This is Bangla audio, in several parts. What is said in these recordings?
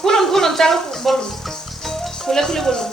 খুলুন খুলুন, চালু বলুন। খুলে খুলে বলুন।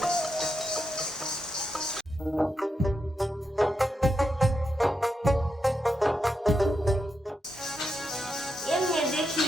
দেখি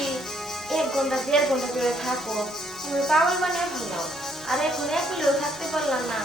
থাকো। তুমি পাগল বানিয়ে ফেলাও আর এখন এক মিনিটও থাকতে পারলাম না।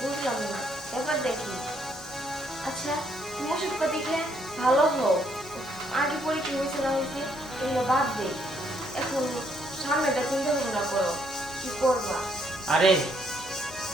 বুঝলাম না। এবার দেখি। আচ্ছা তুমি খেয়ে ভালো হও। আগে পরীক্ষা হয়েছে না হয়েছে এগুলো বাদ দে। এখন সামনেটা চিন্তা ভাবনা করো। কি করবা? আরে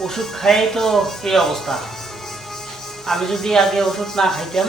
ওষুধ খাই তো এই অবস্থা। আমি যদি আগে ওষুধ না খাইতাম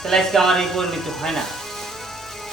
তাহলে আজকে আমার এই পরিণতি হয় না।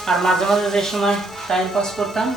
আর মাঝে মাঝে যে সময় টাইম পাস করতাম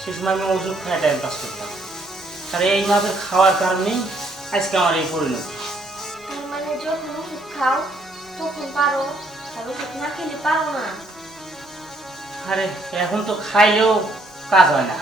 সে সময় আমি ওষুধ খাই টাইম পাস করতাম। আর এই মাপের খাওয়ার কারণেই আজকে আমার এই পরিণতি। মানে যখন ওষুধ খাও তখন পারো। আর ওষুধ না খেলে পারো না। আরে এখন তো খাইলেও কাজ হয় না।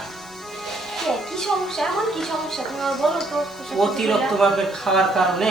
কে, কি সমস্যা? এখন কি সমস্যা? তুমি বলো তো অতিরিক্ত মাপের খাওয়ার কারণে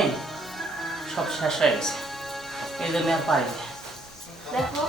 সব শেষ হয়ে গেছে। এই জন্য আর পারি না। দেখো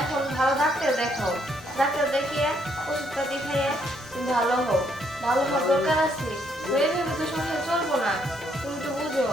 এখন ভালো ডাক্তার দেখাও। ডাক্তার দেখিয়ে ওষুধপাতি খেয়ে তুমি ভালো হও ভালো হওয়ার দরকার আছে। হয়ে ভেবে তো সংসার চলবো না। তুমি তো বুঝো।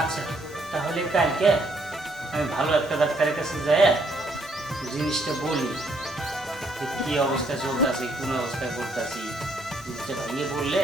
আচ্ছা তাহলে কালকে আমি ভালো একটা ডাক্তারের কাছে যাই জিনিসটা বলি। কি অবস্থা চলতেছে কোন অবস্থায় করতেছি বুঝতে ভেঙে পড়লে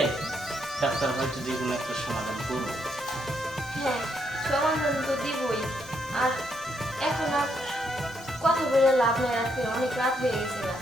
ডাক্তার হয়তো যে কোনো একটা সমাধান করব হ্যাঁ সমাধান তো দিবই। আর এখন আর কথা বলে লাভ নাই রাত্রে অনেক রাত হয়ে গেছে না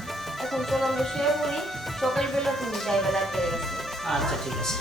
এখন চলো আমরা শুয়ে পড়ি সকালবেলা তুমি যাইবে ডাক্তারের গেছে। আচ্ছা ঠিক আছে।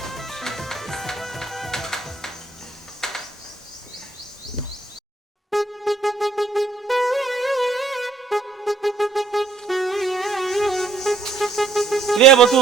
রে বতু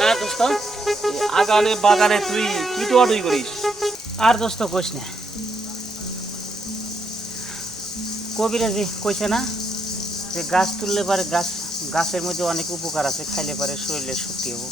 হ্যাঁ দোস্ত, আগানে বাগানে তুই কি করিস? আর দোস্ত কইস না। কবিরাজি কইছে না, যে গাছ তুললে পারে গাছ, গাছের মধ্যে অনেক উপকার আছে, খাইলে পারে শরীরের শক্তি হব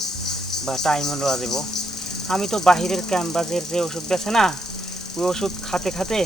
বা টাইমও লওয়া যাব। আমি তো বাহিরের ক্যাম্পাসের যে ওষুধ বেছে না, ওই ওষুধ খাতে খাতে,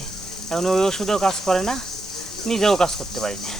এখন ওই ওষুধেও কাজ করে না, নিজেও কাজ করতে পারি না।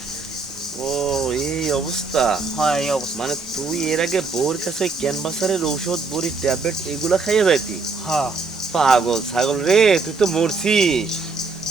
ও এই অবস্থা। হয় এই অবস্থা। মানে তুই এর আগে বউর কাছে ক্যানভাসারের ঔষধ বড়ি ট্যাবলেট এগুলা খাইয়ে যাইতি? হ্যাঁ। পাগল ছাগল রে তুই তো মরছিস।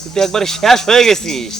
তুই তো একবারে শেষ হয়ে গেছিস।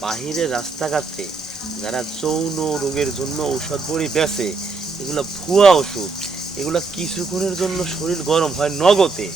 বাহিরে রাস্তাঘাটে যারা যৌন রোগের জন্য ঔষধ বড়ি বেচে এগুলো ভুয়া ওষুধ এগুলো কিছুক্ষণের জন্য শরীর গরম হয় নগতে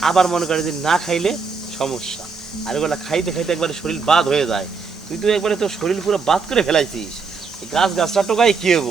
আবার মনে করে যে না খাইলে সমস্যা। আর এগুলো খাইতে খাইতে একবারে শরীর বাদ হয়ে যায়। তুই তো একবারে তোর শরীর পুরো বাদ করে ফেলাইছিস। এই গাছ গাছটা টোকাই কি হব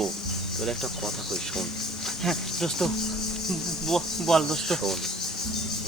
তোর একটা কথা কই শোন। হ্যাঁ দোস্ত। বল দোস্ত। শোন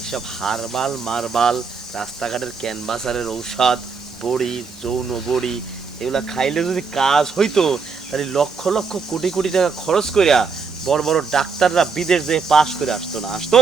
এসব হারবাল মারবাল রাস্তাঘাটের ক্যানভাসারের ঔষধ বড়ি যৌন বড়ি এগুলা খাইলে যদি কাজ হইতো তাহলে লক্ষ লক্ষ কোটি কোটি টাকা খরচ করিয়া বড় বড় ডাক্তাররা বিদেশ যেয়ে পাশ করে আসতো না। আসতো?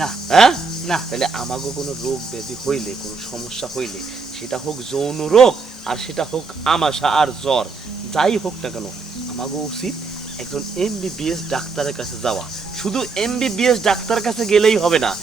না। হ্যাঁ? না। তাহলে আমাকে কোনো রোগ ব্যাধি হইলে কোনো সমস্যা হইলে সেটা হোক যৌন রোগ আর সেটা হোক আমাশা আর জ্বর যাই হোক না কেন আমাকে উচিত একজন এমবিবিএস ডাক্তারের কাছে যাওয়া। শুধু এমবিবিএস ডাক্তারের কাছে গেলেই হবে না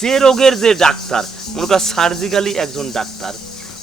যে রোগের যে ডাক্তার মনে কর সার্জিক্যালি একজন ডাক্তার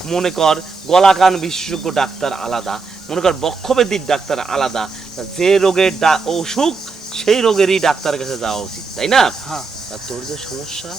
মনে কর গলা কান বিশেষজ্ঞ ডাক্তার আলাদা মনে কর বক্ষবেদির ডাক্তার আলাদা যে রোগের ডা- অসুখ সেই রোগেরই ডাক্তারের কাছে যাওয়া উচিত তাই না? হ্যাঁ। তোর যে সমস্যা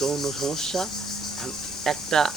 যৌন সমস্যা একটা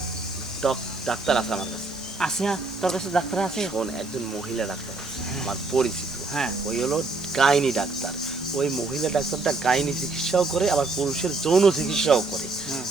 ডক- ডাক্তার আছে আমার কাছে। আছে? তোর কাছে ডাক্তার আছে শোন একজন মহিলা ডাক্তার আমার পরিচিত। হ্যাঁ। ওই হলো গাইনি ডাক্তার। ওই মহিলা ডাক্তারটা গাইনি চিকিৎসাও করে আবার পুরুষের যৌন চিকিৎসাও করে।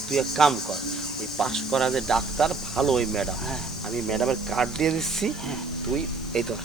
তুই এক কাম কর ওই পাশ করা যে ডাক্তার ভালো ওই ম্যাডাম। হ্যাঁ। আমি ম্যাডামের কার্ড দিয়ে দিচ্ছি হ্যাঁ। তুই এই তোর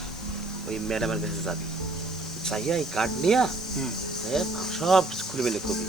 ওই ম্যাডামের কাছে যাবি। চাইয়া এই কার্ড নিয়া হ্যাঁ সব খুলে মেলে কবি।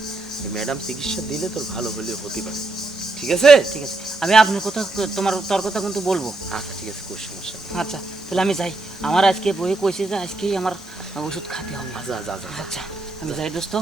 ম্যাডাম চিকিৎসা দিলে তোর ভালো হলে হতে পারে। ঠিক আছে? ঠিক আছে। আমি আপনার কথা তোমার তোর কথা কিন্তু বলব। আচ্ছা ঠিক আছে কোনো সমস্যা নেই। আচ্ছা তাহলে আমি যাই। আমার আজকে বইয়ে কইছে যে আজকেই আমার ওষুধ খাতে হবে। যা যা যা আচ্ছা। আমি যাই দোস্ত।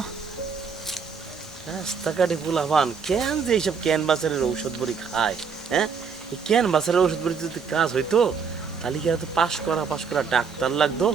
রাস্তাঘাটে পোলাপান কেন যে এইসব ক্যানভাসারের ঔষধ বড়ি খায় হ্যাঁ? এই ক্যানভাসারের ঔষধ বড়ি যদি কাজ হইতো তাহলে কি এত পাশ করা পাশ করা ডাক্তার লাগতো?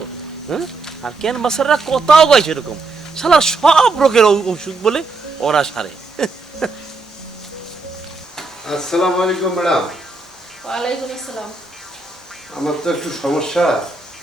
হ্যাঁ? আর ক্যানভাসাররা কোথাও কয় সেরকম। শালা সব রোগের ঔ- ওষুধ বলে ওরা সারে। আসসালামু আলাইকুম ম্যাডাম। ওয়ালাইকুম আসসালাম। আমার তো একটু সমস্যা।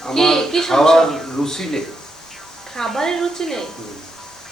আমার খাওয়ার রুচি নেই। খাবারের রুচি নেই?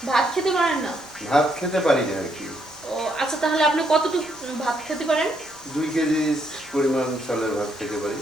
ভাত খেতে পারেন না? ভাত খেতে পারি না আর কি। ও আচ্ছা তাহলে আপনি কতটুকু ভাত খেতে পারেন? দুই কেজি পরিমাণ চালের ভাত খেতে পারি।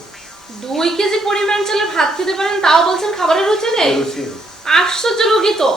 দুই কেজি পরিমাণ চালের ভাত খেতে পারেন তাও বলছেন খাবারের রুচি নেই? রুচি নেই। আশ্চর্য রোগী তো।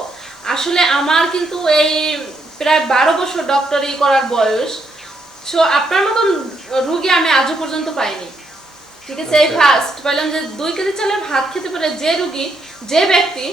আসলে আমার কিন্তু এই প্রায় বারো বছর ডক্টরি করার বয়স। সো আপনার মতন রুগী আমি আজও পর্যন্ত পাইনি। ঠিক আছে? এই আচ্ছা। ফার্স্ট পাইলাম যে দুই কেজি চালের ভাত খেতে পারে যে রুগী যে ব্যক্তি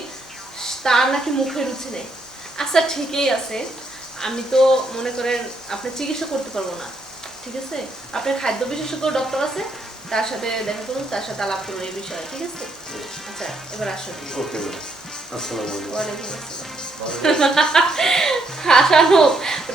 তার নাকি মুখে রুচি নেই। আচ্ছা ঠিকই আছে। আমি তো মনে করেন আপনি চিকিৎসা করতে পারব না। ঠিক আছে? আপনার খাদ্য বিশেষজ্ঞ ডক্টর আছে তার সাথে দেখা করুন তার সাথে আলাপ করুন এই বিষয়ে। ঠিক আছে? আচ্ছা এবার আসুন। হাসানো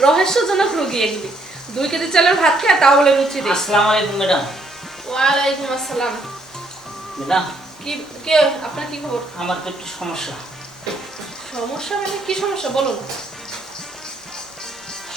রহস্যজনক রোগী এগুলি দুই কেজি চালের ভাত খায় তাও বলে রুচি নেই আসসালামু আলাইকুম ম্যাডাম। ওয়ালাইকুম আসসালাম। ম্যাডাম। কি কে আপনার কি খবর? আমার তো একটু সমস্যা। সমস্যা মানে কি সমস্যা বলুন।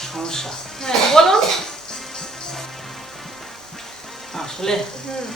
সমস্যা? হ্যাঁ বলুন। আসলে হুম।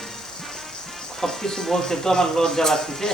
সব কিছু বলতে তো আমার লজ্জা লাগতেছে।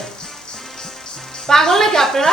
পাগল নাকি আপনারা?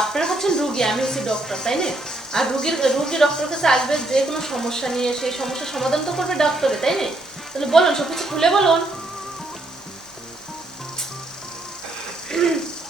আপনারা হচ্ছেন রুগী আমি হচ্ছি ডক্টর তাই না? আর রুগীর রুগী ডক্টর কাছে আসবে যে কোনো সমস্যা নিয়ে সেই সমস্যার সমাধান তো করবে ডক্টরে তাই না? তাহলে বলুন সব কিছু খুলে বলুন।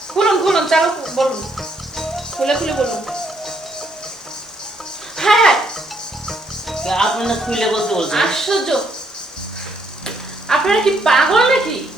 খুলুন খুলুন চালু বলুন। খুলে খুলে বলুন। হ্যাঁ হ্যাঁ। আপনি খুলে বলতে বলছেন। আশ্চর্য। আপনারা কি পাগল নাকি?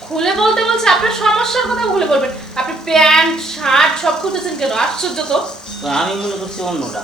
খুলে বলতে বলছে আপনার সমস্যার কথা খুলে বলবেন। আপনি প্যান্ট শার্ট সব খুলতেছেন কেন? আশ্চর্য তো। তো আমি মনে করছি অন্যটা।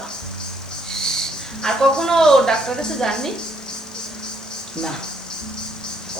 আর কখনো ডাক্তার কাছে যাননি? না।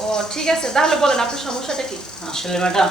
ও ঠিক আছে তাহলে বলেন আপনার সমস্যাটা কি? আসলে ম্যাডাম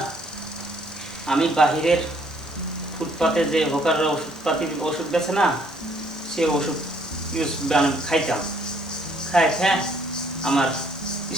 আমি বাহিরের ফুটপাতে যে হোকাররা ওষুধপাতি ওষুধ বেছে না সে ওষুধ ইউজ খাইতাম। খাই খায় আমার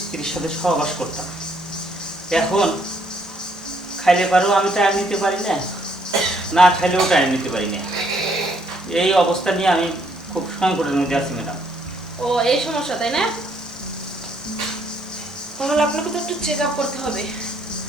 স্ত্রীর সাথে সহবাস করতাম। এখন খাইলে পারেও আমি টাইম নিতে পারি না। না খাইলেও টাইম নিতে পারি না। এই অবস্থা নিয়ে আমি খুব সংকটের মধ্যে আছি ম্যাডাম। ও এই সমস্যা তাই না? তাহলে আপনাকে তো একটু চেক আপ করতে হবে।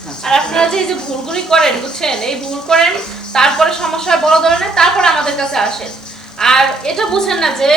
আচ্ছা। আর আপনারা যে এই যে ভুলগুলি করেন বুঝছেন? এই ভুল করেন তারপরে সমস্যা বড় ধরনের তারপরে আমাদের কাছে আসেন। আর এটা বুঝেন না যে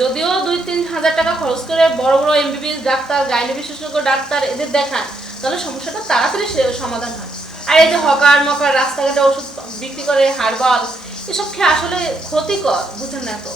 যদিও দুই তিন হাজার টাকা খরচ করে বড় বড় এমবিবিএস ডাক্তার গাইনি বিশেষজ্ঞ ডাক্তার এদের দেখান তাহলে সমস্যাটা তাড়াতাড়ি সমাধান হয়। আর এই যে হকার মকার রাস্তাঘাটে ওষুধ বিক্রি করে হারবাল এসব খেয়ে আসলে ক্ষতিকর, বুঝেন না তো।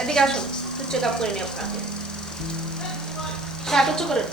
এদিকে আসুন, একটু চেক আপ করে নিই আপনাকে। শার্ট উঁচু করে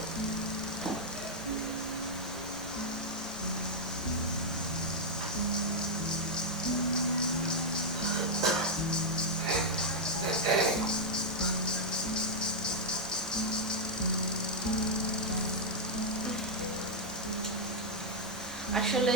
আসলে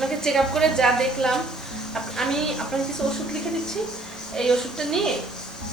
আপনাকে চেক আপ করে যা দেখলাম আমি আপনাকে কিছু ওষুধ লিখে দিচ্ছি এই ওষুধটা নিয়ে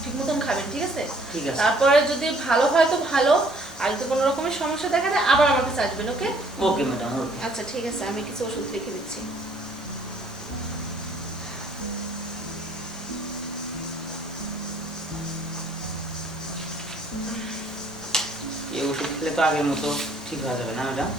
ঠিক মতন খাবেন ঠিক আছে? ঠিক আছে। তারপরে যদি ভালো হয় তো ভালো আর যদি কোনো রকমের সমস্যা দেখা যায় আবার আমার কাছে আসবেন ওকে? ওকে ম্যাডাম আচ্ছা ঠিক আছে আমি কিছু ওষুধ লিখে দিচ্ছি। এই ওষুধ খেলে তো আগের মতো ঠিক হয়ে যাবে না ম্যাডাম?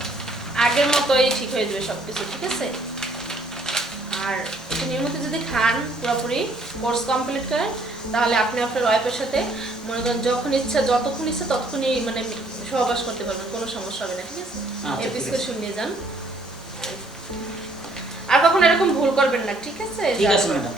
আগের মতোই ঠিক হয়ে যাবে সব কিছু ঠিক আছে? আর নিয়মিত যদি খান পুরোপুরি কোর্স কমপ্লিট করেন তাহলে আপনি আপনার ওয়াইফের সাথে মনে করেন যখন ইচ্ছা যতক্ষণ ইচ্ছা ততক্ষণই মানে সহবাস করতে পারবেন কোনো সমস্যা হবে না ঠিক আছে? আচ্ছা, এই। প্রেসক্রিপশন নিয়ে যান। আর কখন এরকম ভুল করবেন না ঠিক আছে? ঠিক আছে ম্যাডাম।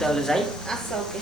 তাহলে যাই। আচ্ছা ওকে।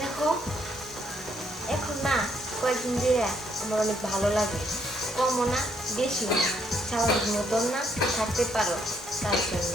দেখো কয়েকদিন ধরে আমার অনেক ভালো লাগে। কমও না বেশি না। স্বাভাবিক মতন না, থাকতে পারো তার জন্য।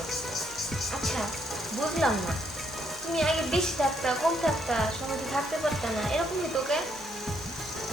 আচ্ছা বুঝলাম না। তুমি আগে বেশি থাকতা, কম থাকতা, সমাজে থাকতে পারতা না, এরকমই তোকে?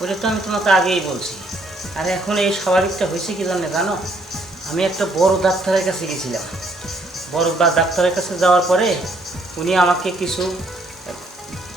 ওটা তো আমি তোমাকে আগেই বলছি। আর এখন এই স্বাভাবিকটা হয়েছে কি জানে জানো? আমি একটা বড় ডাক্তারের কাছে গেছিলাম। বড় ডাক্তারের কাছে যাওয়ার পরে উনি আমাকে কিছু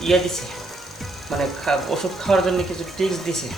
ইয়ে দিছে। মানে ওষুধ খাওয়ার জন্য কিছু টিপস দিছে।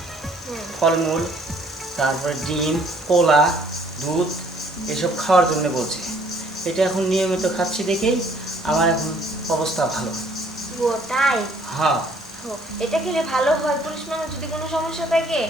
ফলমূল তারপরে ডিম কলা দুধ এসব খাওয়ার জন্য বলছে। এটা এখন নিয়মিত খাচ্ছি দেখেই আমার এখন অবস্থা ভালো। ও তাই? হ্যাঁ। এটা খেলে ভালো হয় পুরুষ মানুষ যদি কোনো সমস্যা থাকে?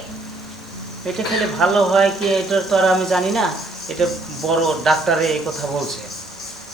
এটা খেলে ভালো হয় কি এটা তো আর আমি জানি না। এটা বড় ডাক্তারে এই কথা বলছে।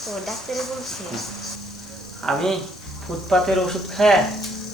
ও ডাক্তারে বলছে? আমি ফুটপাতের ওষুধ খেয়ে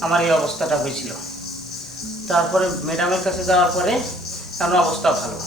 আমার এই অবস্থাটা হয়েছিল। তারপরে ম্যাডামের কাছে যাওয়ার পরে আমার অবস্থা ভালো?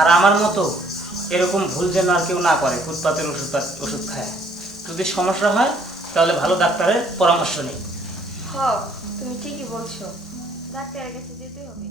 আর আমার মতো এরকম ভুল যেন আর কেউ না করে, ফুটপাতের ওষুধ ওষুধ খায়। যদি সমস্যা হয়, তাহলে ভালো ডাক্তারের পরামর্শ নেই হ তুমি ঠিকই বলছো। ডাক্তারের কাছে যেতে হবে।